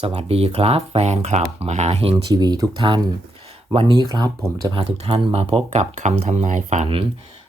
สวัสดีครับแฟนคลับ มหาเฮงทีวีทุกท่าน วันนี้ครับผมจะพาทุกท่านมาพบกับคำทำนายฝัน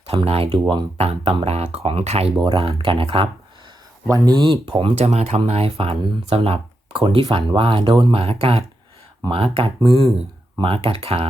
ทำนายดวงตามตำราของไทยโบราณกันนะครับ วันนี้ผมจะมาทำนายฝันสำหรับคนที่ฝันว่าโดนหมากัด หมากัดมือ หมากัดขา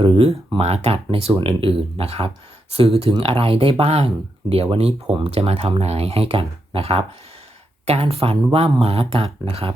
หรือหมากัดในส่วนอื่นๆนะครับ สื่อถึงอะไรได้บ้าง เดี๋ยววันนี้ผมจะมาทำนายให้กันนะครับ การฝันว่าหมากัดนะครับ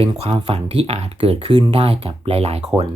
เป็นความฝันที่อาจเกิดขึ้นได้กับหลาย ๆ คน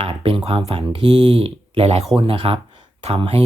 อาจเป็นความฝันที่หลาย ๆ คนนะครับทำให้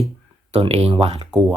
ตนเองหวาดกลัว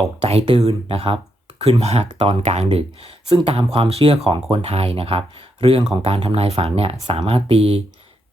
ตกใจตื่นนะครับ ขึ้นมาตอนกลางดึก ซึ่งตามความเชื่อของคนไทยนะครับ เรื่องของการทำนายฝันเนี่ยสามารถตี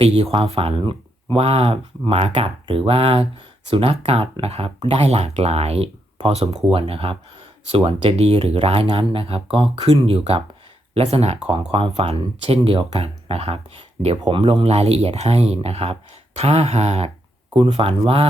ตีความฝันว่าหมากัดหรือว่าสุนัขกัดนะครับ ได้หลากหลายพอสมควรนะครับ ส่วนจะดีหรือร้ายนั้นนะครับ ก็ขึ้นอยู่กับ ลักษณะของความฝันเช่นเดียวกันนะครับ เดี๋ยวผมลงรายละเอียดให้นะครับ ถ้าหากคุณฝันว่า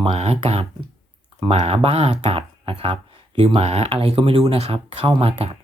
หมากัด หมาบ้ากัดนะครับ หรือหมาอะไรก็ไม่รู้นะครับ เข้ามากัด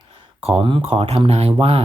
ผมขอทำนายว่า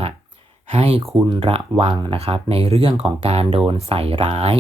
ให้คุณระวังนะครับ ในเรื่องของการโดนใส่ร้าย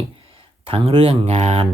ทั้งเรื่องงาน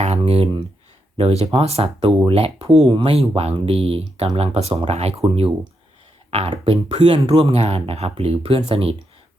การเงิน โดยเฉพาะศัตรูและผู้ไม่หวังดีกำลังประสงค์ร้ายคุณอยู่ อาจเป็นเพื่อนร่วมงานนะครับ หรือเพื่อนสนิท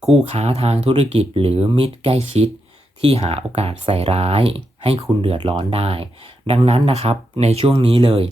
คู่ค้าทางธุรกิจ หรือมิตรใกล้ชิด ที่หาโอกาสใส่ร้าย ให้คุณเดือดร้อนได้ ดังนั้นนะครับในช่วงนี้เลย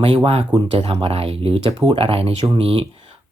ไม่ว่าคุณจะทำอะไร หรือจะพูดอะไรในช่วงนี้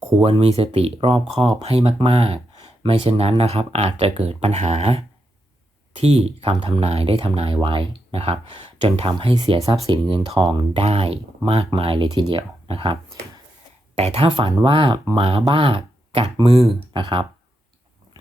ควรมีสติรอบคอบให้มาก ๆ ไม่เช่นนั้นนะครับ อาจจะเกิดปัญหาที่คำทำนายได้ทำนายไว้นะครับ จนทำให้เสียทรัพย์สินเงินทองได้มากมายเลยทีเดียวนะครับ แต่ถ้าฝันว่าหมาบ้ากัดมือนะครับ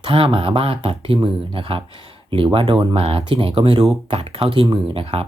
ถ้าหมาบ้ากัดที่มือนะครับ หรือว่าโดนหมาที่ไหนก็ไม่รู้กัดเข้าที่มือนะครับ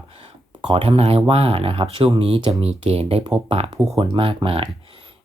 ขอทำนายว่านะครับช่วงนี้จะมีเกณฑ์ได้พบปะผู้คนมากมาย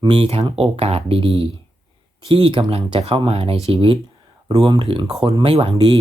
มีทั้งโอกาสดีๆ ที่กำลังจะเข้ามาในชีวิต รวมถึงคนไม่หวังดี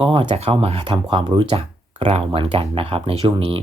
ก็จะเข้ามาทำความรู้จักเราเหมือนกันนะครับในช่วงนี้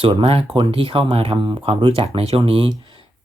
ส่วนมากคนที่เข้ามาทำความรู้จักในช่วงนี้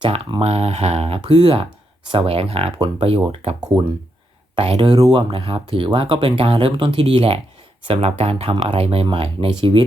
จะมาหาเพื่อแสวงหาผลประโยชน์กับคุณ แต่โดยรวมนะครับ ถือว่าก็เป็นการเริ่มต้นที่ดีแหละสำหรับการทำอะไรใหม่ ๆ ในชีวิต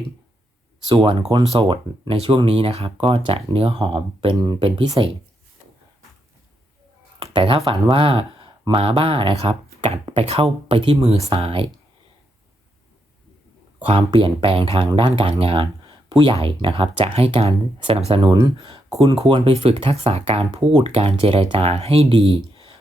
ส่วนคนโสดในช่วงนี้นะครับ ก็จะเนื้อหอมเป็นเป็นพิเศษ แต่ถ้าฝันว่าหมาบ้านะครับ กัดไปเข้าไปที่มือซ้าย ความเปลี่ยนแปลงทางด้านการงาน ผู้ใหญ่นะครับจะให้การสนับสนุน คุณควรไปฝึกทักษะการพูดการเจรจาให้ดี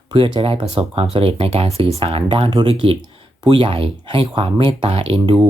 เพื่อจะได้ประสบความสำเร็จในการสื่อสารด้านธุรกิจ ผู้ใหญ่ให้ความเมตตาเอ็นดู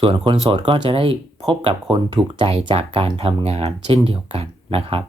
ส่วนคนโสดก็จะได้พบกับคนถูกใจจากการทำงานเช่นเดียวกันนะครับ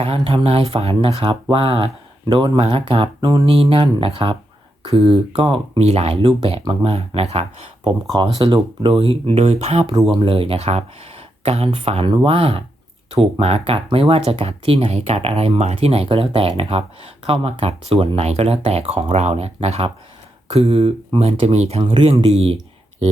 การทำนายฝันนะครับว่าโดนหมากัดนู่นนี่นั่นนะครับคือก็มีหลายรูปแบบมาก ๆ นะครับ ผมขอสรุปโดยโดยภาพรวมเลยนะครับ การฝันว่าถูกหมากัดไม่ว่าจะกัดที่ไหนกัดอะไรหมาที่ไหนก็แล้วแต่นะครับ เข้ามากัดส่วนไหนก็แล้วแต่ของเราเนี่ยนะครับ คือมันจะมีทั้งเรื่องดี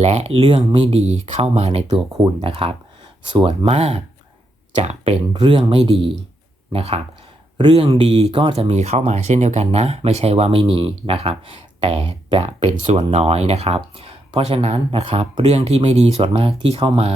และเรื่องไม่ดีเข้ามาในตัวคุณนะครับ ส่วนมากจะเป็นเรื่องไม่ดีนะครับ เรื่องดีก็จะมีเข้ามาเช่นเดียวกันนะ ไม่ใช่ว่าไม่มีนะครับ แต่จะเป็นส่วนน้อยนะครับ เพราะฉะนั้นนะครับ เรื่องที่ไม่ดีส่วนมากที่เข้ามา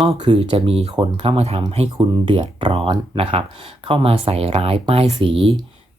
ก็คือจะมีคนเข้ามาทำให้คุณเดือดร้อนนะครับ เข้ามาใส่ร้ายป้ายสี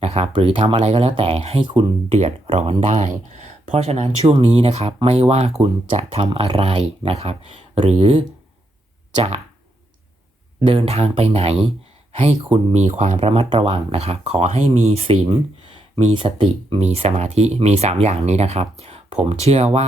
นะครับ หรือทำอะไรก็แล้วแต่ให้คุณเดือดร้อนได้ เพราะฉะนั้นช่วงนี้นะครับไม่ว่าคุณจะทำอะไรนะครับ หรือจะเดินทางไปไหน ให้คุณมีความระมัดระวังนะครับ ขอให้มีศีลมีสติมีสมาธิมี 3 อย่างนี้นะครับ ผมเชื่อว่า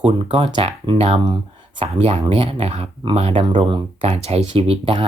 คุณก็จะนำ สามอย่างเนี้ยนะครับมาดำรงการใช้ชีวิตได้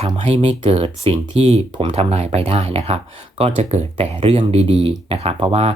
ทำให้ไม่เกิดสิ่งที่ผมทำนายไปได้นะครับ ก็จะเกิดแต่เรื่องดีๆนะครับ เพราะว่า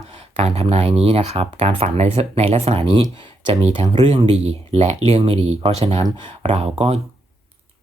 การทำนายนี้นะครับ การฝันในในลักษณะนี้จะมีทั้งเรื่องดีและเรื่องไม่ดี เพราะฉะนั้นเราก็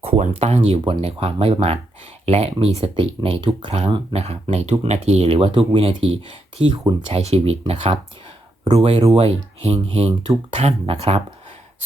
ควรตั้งอยู่บนในความไม่ประมาทและมีสติในทุกครั้งนะครับ ในทุกนาทีหรือว่าทุกวินาทีที่คุณใช้ชีวิตนะครับ รวยรวยเฮงเฮงทุกท่านนะครับ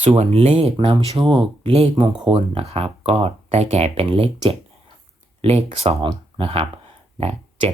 ส่วนเลขนำโชคเลขมงคลนะครับ ก็ได้แก่เป็นเลข 7 เลข 2 นะครับนะ7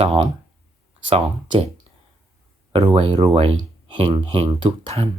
2รวยรวยเฮงเฮงทุกท่าน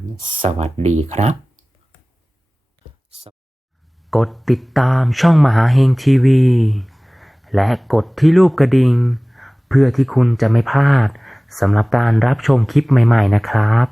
สวัสดีครับ กดติดตามช่องมหาเฮงทีวี และกดที่รูปกระดิ่งเพื่อที่คุณจะไม่พลาดสำหรับการรับชมคลิปใหม่ ๆนะครับ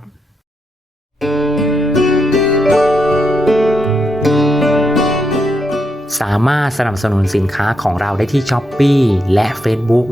สามารถสนับสนุนสินค้าของเราได้ที่ s h อ p e e และ Facebook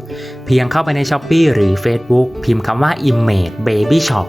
เพียงเข้าไปใน s h อ p e e หรือ Facebook พิมพ์คำว่า Image Baby Shop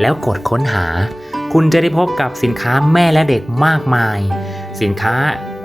แล้วกดค้นหา คุณจะได้พบกับสินค้าแม่และเด็กมากมาย สินค้า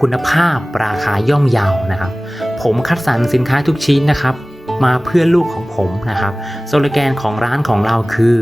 คุณภาพราคาย่อมเยานะครับ ผมคัดสรรสินค้าทุกชิ้นนะครับ มาเพื่อลูกของผมนะครับสโลแกนของร้านของเราคือ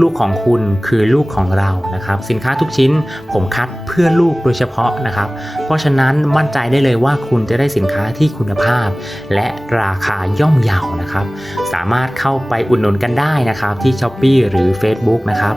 ลูกของคุณคือลูกของเรานะครับ สินค้าทุกชิ้นผมคัดเพื่อลูกโดยเฉพาะนะครับ เพราะฉะนั้นมั่นใจได้เลยว่าคุณจะได้สินค้าที่คุณภาพ และราคาย่อมเยานะครับ สามารถเข้าไปอุดหนุนกันได้นะครับที่ s h อ p e e หรือ Facebook นะครับ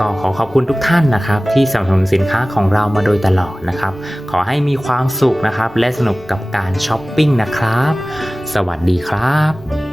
ก็ขอขอบคุณทุกท่านนะครับ ที่สนับสนุนสินค้าของเรามาโดยตลอดนะครับ ขอให้มีความสุขนะครับ และสนุกกับการช้อปปิ้งนะครับ สวัสดีครับ